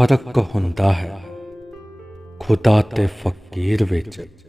ਫ਼ਰਕ ਹੁੰਦਾ ਹੈ। ਖੁਦਾ ਤੇ ਫਕੀਰ ਵਿੱਚ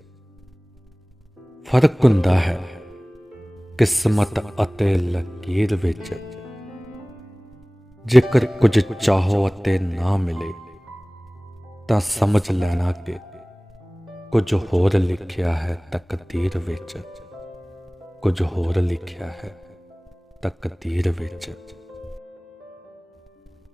ਫ਼ਰਕ ਹੁੰਦਾ ਹੈ। ਕਿਸਮਤ ਅਤੇ ਲਕੀਰ ਵਿੱਚ ਜੇਕਰ ਕੁਝ ਚਾਹੋ ਅਤੇ ਨਾ ਮਿਲੇ, ਤਾਂ ਸਮਝ ਲੈਣਾ ਕਿ ਕੁਝ ਹੋਰ ਲਿਖਿਆ ਹੈ ਤਕਦੀਰ ਵਿੱਚ। ਕੁਝ ਹੋਰ ਲਿਖਿਆ ਹੈ ਤਕਦੀਰ ਵਿੱਚ।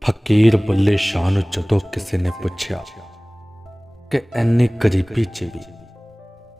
ਫਕੀਰ ਬੱਲੇ ਸ਼ਾਹ ਨੂੰ ਜਦੋਂ ਕਿਸੇ ਨੇ ਪੁੱਛਿਆ ਕਿ ਐਨੀ ਗਰੀਬੀ 'ਚ ਵੀ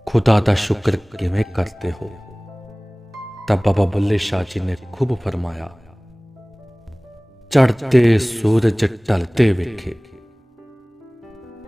ਖੁਦਾ ਦਾ ਸ਼ੁਕਰ ਕਿਵੇਂ ਕਰਦੇ ਹੋ, ਤਾਂ ਬਾਬਾ ਬੱਲੇ ਸ਼ਾਹ ਜੀ ਨੇ ਖੂਬ ਫਰਮਾਇਆ, ਚੜ੍ਹਦੇ ਸੂਰਜ ਢਲਦੇ ਵੇਖੇ,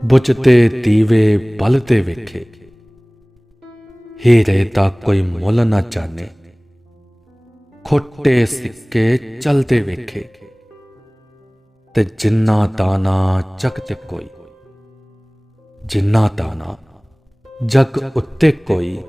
ਬੁਝਦੇ ਦੀਵੇ ਬਲਦੇ ਵੇਖੇ, ਹੀਰੇ ਦਾ ਕੋਈ ਮੁੱਲ ਨਾ ਜਾਣੇ, ਖੋਟੇ ਸਿੱਕੇ ਚਲਦੇ ਵੇਖੇ। ਤੇ ਜਿੰਨਾ ਤਾਨਾ ਜਗ ਤੇ ਕੋਈ, ਜਿੰਨਾ ਤਾਨਾ ਜਗ ਉੱਤੇ ਕੋਈ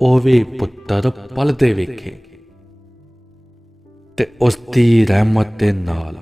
ਉਹ ਵੀ ਪੁੱਤਰ ਪਲਦੇ ਵੇਖੇ। ਤੇ ਉਸ ਦੀ ਰਹਿਮਤ ਦੇ ਨਾਲ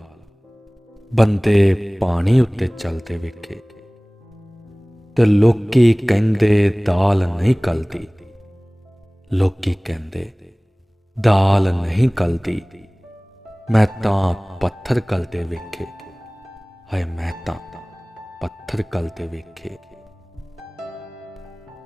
ਬੰਦੇ ਪਾਣੀ ਉੱਤੇ ਚੱਲਦੇ ਵੇਖੇ। ਤੇ ਲੋਕੀ ਕਹਿੰਦੇ, ਦਾਲ ਨਹੀਂ ਗਲਦੀ ਲੋਕੀ ਕਹਿੰਦੇ, ਦਾਲ ਨਹੀਂ ਗਲਦੀ ਮੈਂ ਤਾਂ ਪੱਥਰ ਗਲਦੇ ਵੇਖੇ। ਹਾਏ, ਮੈਂ ਤਾਂ ਪੱਥਰ ਗਲਦੇ ਵੇਖੇ।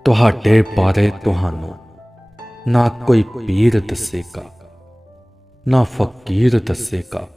ਤੁਹਾਡੇ ਬਾਰੇ ਤੁਹਾਨੂੰ ਨਾ ਕੋਈ ਪੀਰ ਦੱਸੇਗਾ, ਨਾ ਫਕੀਰ ਦੱਸੇਗਾ।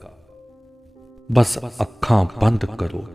ਬਸ ਅੱਖਾਂ ਬੰਦ ਕਰੋ।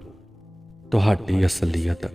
ਤੁਹਾਡੀ ਅਸਲੀਅਤ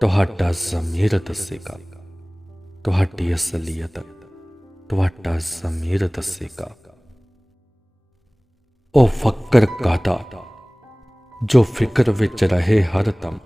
ਤੁਹਾਡਾ ਜ਼ਮੀਰ ਦੱਸੇਗਾ। ਤੁਹਾਡੀ ਅਸਲੀਅਤ ਤੁਹਾਡਾ ਜ਼ਮੀਰ ਦੱਸੇਗਾ। ਉਹ ਫਕਰ ਕਾਦਾ ਜੋ ਫਿਕਰ ਵਿੱਚ ਰਹੇ ਹਰ ਦਮ।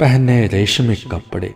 ਪਹਿਨੇ ਰੇਸ਼ਮੀ ਕੱਪੜੇ,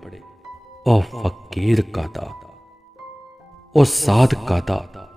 ਉਹ ਫਕੀਰ ਕਾਦਾ ਉਹ ਸਾਧ ਕਾਦਾ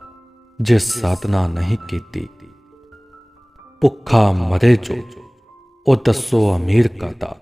ਜੇ ਸਾਧਨਾ ਨਹੀਂ ਕੀਤੀ, ਭੁੱਖਾ ਮਰੇ ਜੋ, ਉਹ ਦੱਸੋ ਅਮੀਰ ਕਾਦਾ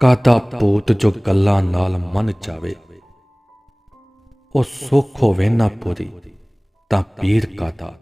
ਕਾਦਾ ਪੂਤ ਜੋ ਗੱਲਾਂ ਨਾਲ ਮਨ ਚਾਵੇ ਉਹ ਸੁੱਖ ਹੋਵੇ ਨਾ ਪੂਰੀ, ਤਾਂ ਪੀਰ ਕਾਦਾ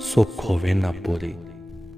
ਸੁੱਖ ਹੋਵੇ ਨਾ ਪੂਰੀ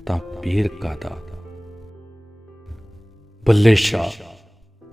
ਤਾਂ ਪੀਰ ਕਾਦਾ? ਬੱਲੇ ਸ਼ਾਹ,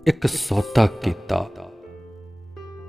ਇੱਕ ਸੌਦਾ ਕੀਤਾ।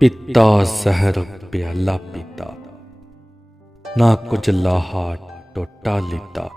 ਪਿਤਾ ਜ਼ਹਿਰ, ਪਿਆਲਾ ਪੀਤਾ। ਨਾ ਕੁਝ ਲਾਹਾ ਟੋਟਾ ਲੀਤਾ।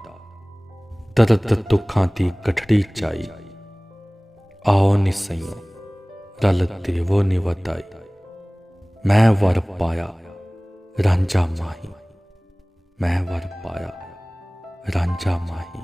ਦਰਦ ਦੁੱਖਾਂ ਦੀ ਗਠੜੀ ਚਾਈ। ਆਓ ਨਿਸਈਓ ਰਲ ਦੇਵੋ ਨਿਵਤਾਈ ਮੈਂ ਵਰ ਪਾਇਆ, ਰਾਂਝਾ ਮਾਹੀ। ਮੈਂ ਵਰ ਪਾਇਆ, ਰਾਂਝਾ ਮਾਹੀ।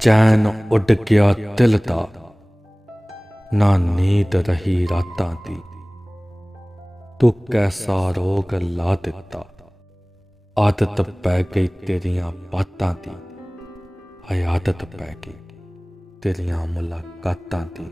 ਚੈਨ ਉੱਡ ਗਿਆ ਦਿਲ ਦਾ ਨਾ ਨੀਂਦ ਰਹੀ ਰਾਤਾਂ ਦੀ। ਤੂੰ ਕੈਸਾ ਰੋਗ ਲਾ ਦਿੱਤਾ, ਆਦਤ ਪੈ ਗਈ ਤੇਰੀਆਂ ਬਾਤਾਂ ਦੀ। ਹਾਏ, ਆਦਤ ਪੈ ਗਈ ਤੇਰੀਆਂ ਮੁਲਾਕਾਤਾਂ ਦੀ।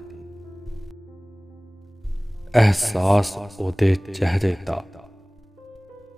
ਅਹਿਸਾਸ ਉਹਦੇ ਚਿਹਰੇ ਦਾ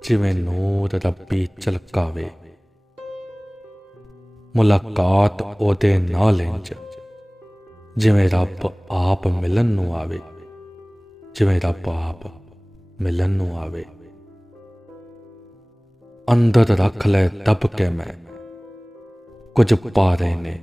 ਜਿਵੇਂ ਨੂਰ ਰੱਬੀ ਚਲਕਾਵੇ ਮੁਲਾਕਾਤ ਉਹਦੇ ਨਾਲ ਇੰਜ। ਜਿਵੇਂ ਰੱਬ ਆਪ ਮਿਲਣ ਨੂੰ ਆਵੇ। ਜਿਵੇਂ ਰੱਬ ਆਪ ਮਿਲਣ ਨੂੰ ਆਵੇ। ਅੰਦਰ ਰੱਖ ਲੈ ਦਬ ਕੇ ਮੈਂ। ਕੁਝ ਪਾਰੇ ਨੇ,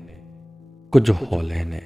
ਕੁਝ ਹੋਲੇ ਨੇ।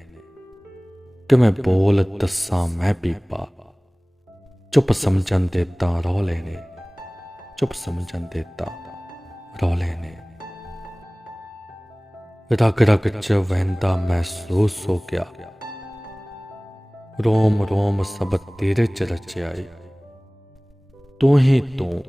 ਕਿਵੇਂ ਬੋਲ ਦੱਸਾਂ ਮੈਂ ਪੀਪਾ ਚੁੱਪ ਸਮਝਣ ਦੇ ਤਾਂ ਰੋਲੇ ਨੇ। ਚੁੱਪ ਸਮਝਣ ਦੇ ਤਾਂ ਰੋਲੇ ਨੇ ਰਗ ਰਗ ਚ ਵਹਿੰਦਾ ਮਹਿਸੂਸ ਹੋ ਗਿਆ ਰੋਮ ਰੋਮ ਸਭ ਤੇਰੇ ਚ ਰਚਿਆ ਏ ਤੂੰ ਹੀ ਤੂੰ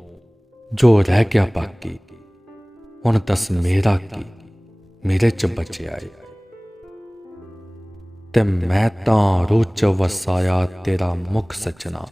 ਜੋ ਰਹਿ ਗਿਆ ਬਾਕੀ ਹੁਣ ਦੱਸ ਮੇਰਾ ਕੀ ਮੇਰੇ ਚ ਬਚਿਆ ਏ ਤੇ ਮੈਂ ਤਾਂ ਰੂਹ ਚ ਵਸਾਇਆ ਤੇਰਾ ਮੁਖ ਸਚਨਾ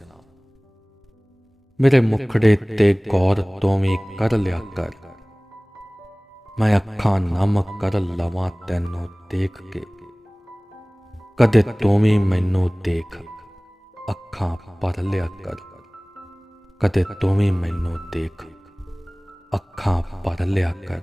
ਮੇਰੇ ਮੁਖੜੇ ਤੇ ਗੌਰ ਤੋਂ ਵੀ ਕਰ ਲਿਆ ਕਰ। ਮੈਂ ਅੱਖਾਂ ਨਮ ਕਰ ਲਵਾਂ ਤੈਨੂੰ ਦੇਖ ਕੇ। ਕਦੇ ਤੂੰ ਵੀ ਮੈਨੂੰ ਦੇਖ, ਅੱਖਾਂ ਭਰ ਲਿਆ ਕਰ। ਕਦੇ ਤੂੰ ਵੀ ਮੈਨੂੰ ਦੇਖ, ਅੱਖਾਂ ਭਰ ਲਿਆ ਕਰ।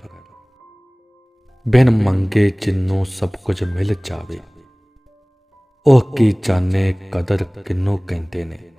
ਬਿਨ ਮੰਗੇ ਜਿੰਨੂੰ ਸਭ ਕੁਝ ਮਿਲ ਜਾਵੇ, ਉਹ ਕੀ ਜਾਣੇ ਕਦਰ ਕਿੰਨੂੰ ਕਹਿੰਦੇ ਨੇ?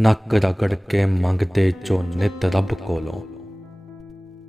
ਨੱਕ ਰਗੜ ਕੇ ਮੰਗਦੇ ਜੋ ਨਿਤ ਰੱਬ ਕੋਲੋਂ।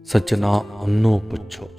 ਸੱਜਣਾ ਉਹਨੂੰ ਪੁੱਛੋ,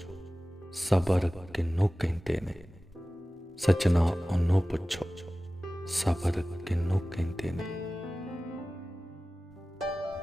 ਸਬਰ ਕਿਨੂੰ ਕਹਿੰਦੇ ਨੇ? ਸੱਜਣਾ ਉਹਨੂੰ ਪੁੱਛੋ, ਸਬਰ ਕਿਨੂੰ ਕਹਿੰਦੇ ਨੇ?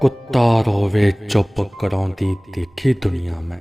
ਕੁੱਤਾ ਰੋਵੇ ਚੁੱਪ ਕਰਾਉਂਦੀ ਦੇਖੀ ਦੁਨੀਆ ਮੈਂ।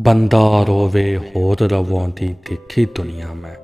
ਬੰਦਾ ਰੋਵੇ ਹੋਰ ਰਵਾਉਂਦੀ ਦੇਖੀ ਦੁਨੀਆ ਮੈਂ।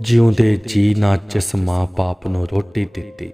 ਜਿਉਂਦੇ ਜੀ ਨਾ ਜਿਸ ਮਾਂ ਬਾਪ ਨੂੰ ਰੋਟੀ ਦਿੱਤੀ।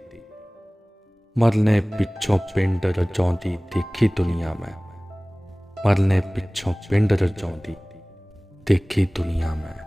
ਮਰਨੇ ਪਿੱਛੋਂ ਪਿੰਡ ਰਜਾਉਂਦੀ ਦੇਖੀ ਦੁਨੀਆ ਮੈਂ। ਮਰਨੇ ਪਿੱਛੋਂ ਪਿੰਡ ਰਜਾਉਂਦੀ ਦੇਖੀ ਦੁਨੀਆ ਮੈਂ।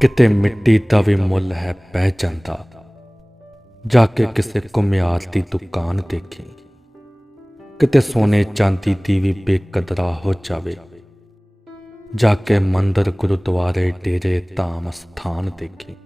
ਕਿਤੇ ਮਿੱਟੀ ਦਾ ਵੀ ਮੁੱਲ ਹੈ ਪੈ ਜਾਂਦਾ। ਜਾ ਕੇ ਕਿਸੇ ਕੁਮਿਆਰ ਦੀ ਦੁਕਾਨ ਦੇਖੀ। ਕਿਤੇ ਸੋਨੇ ਚਾਂਦੀ ਦੀ ਵੀ ਬੇਕਦਰਾ ਹੋ ਜਾਵੇ। ਜਾ ਕੇ ਮੰਦਰ ਗੁਰਦੁਆਰੇ ਡੇਰੇ ਧਾਮ ਸਥਾਨ ਦੇਖੀ।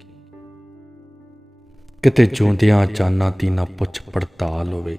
ਕਿਤੇ ਜਿਉਂਦਿਆਂ ਜਾਨਾਂ ਦੀ ਨਾ ਪੁੱਛ ਪੜਤਾਲ ਹੋਵੇ।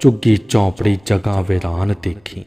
ਝੁੱਗੀ ਚੌਂਪੜੀ ਜਗ੍ਹਾ ਵੇਰਾਨ ਦੇਖੀ।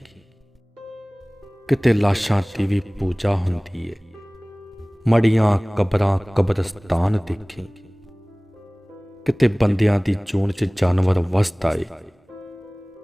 ਕਿਤੇ ਲਾਸ਼ਾਂ ਦੀ ਵੀ ਪੂਜਾ ਹੁੰਦੀ ਏ। ਮੜੀਆਂ ਕਬਰਾਂ ਕਬਰਸਤਾਨ ਦੇਖੀ। ਕਿਤੇ ਬੰਦਿਆਂ ਦੀ ਚੂਣ 'ਚ ਜਾਨਵਰ ਵਸਦਾ ਏ।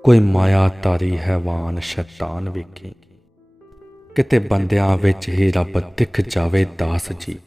ਕੋਈ ਮਾਇਆ ਤਾਰੀ ਹੈਵਾਨ ਸ਼ੈਤਾਨ ਵੇਖੀ। ਕਿਤੇ ਬੰਦਿਆਂ ਵਿੱਚ ਹੀ ਰੱਬ ਦਿਖ ਜਾਵੇ ਦਾਸ ਜੀ।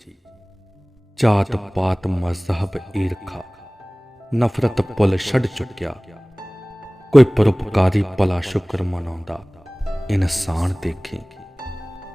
ਜਾਤ ਪਾਤ ਮਜ਼ਹਬ ਈਰਖਾ, ਨਫ਼ਰਤ ਪੁੱਲ ਛੱਡ ਚੁੱਕਿਆ। ਕੋਈ ਪਰਉਪਕਾਰੀ ਭਲਾ ਸ਼ੁਕਰ ਮਨਾਉਂਦਾ, ਇਨਸਾਨ ਦੇਖੀ।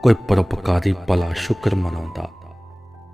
ਕੋਈ ਪਰਉਪਕਾਰੀ ਭਲਾ ਸ਼ੁਕਰ ਮਨਾਉਂਦਾ,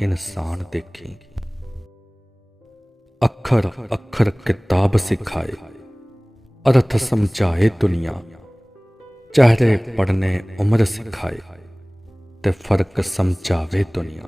ਇਨਸਾਨ ਦੇਖੀ। ਅੱਖਰ ਅੱਖਰ ਕਿਤਾਬ ਸਿਖਾਏ, ਅਰਥ ਸਮਝਾਏ ਦੁਨੀਆ। ਚਾਹੇ ਪੜਨੇ ਉਮਰ ਸਿਖਾਏ ਤੇ ਫ਼ਰਕ ਸਮਝਾਵੇ ਦੁਨੀਆ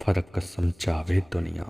ਫ਼ਰਕ ਸਮਝਾਵੇ ਦੁਨੀਆ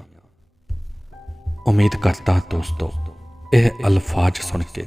ਉਮੀਦ ਕਰਦਾ ਦੋਸਤੋ ਇਹ ਅਲਫਾਜ਼ ਸੁਣ ਕੇ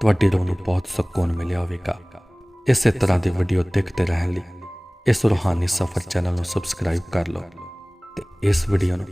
ਤੁਹਾਡੇ ਰੋਹ ਨੂੰ ਬਹੁਤ ਸਕੂਨ ਮਿਲਿਆ ਹੋਵੇਗਾ ਇਸੇ ਤਰ੍ਹਾਂ ਦੀ ਵੀਡੀਓ ਦੇਖਦੇ ਰਹਿਣ ਲਈ ਇਸ ਰੂਹਾਨੀ ਸਫ਼ਰ ਚੈਨਲ ਨੂੰ ਸਬਸਕ੍ਰਾਈਬ ਕਰ ਲਓ ਤੇ ਇਸ ਵੀਡੀਓ ਨੂੰ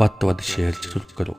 ਵੱਧ ਤੋਂ ਵੱਧ ਸ਼ੇਅਰ ਜ਼ਰੂਰ ਕਰੋ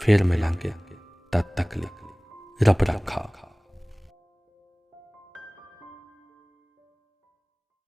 ਫਿਰ ਮਿਲਾਂਗੇ ਤਦ ਤੱਕ ਲਈ ਰੱਬ ਰੱਖਾ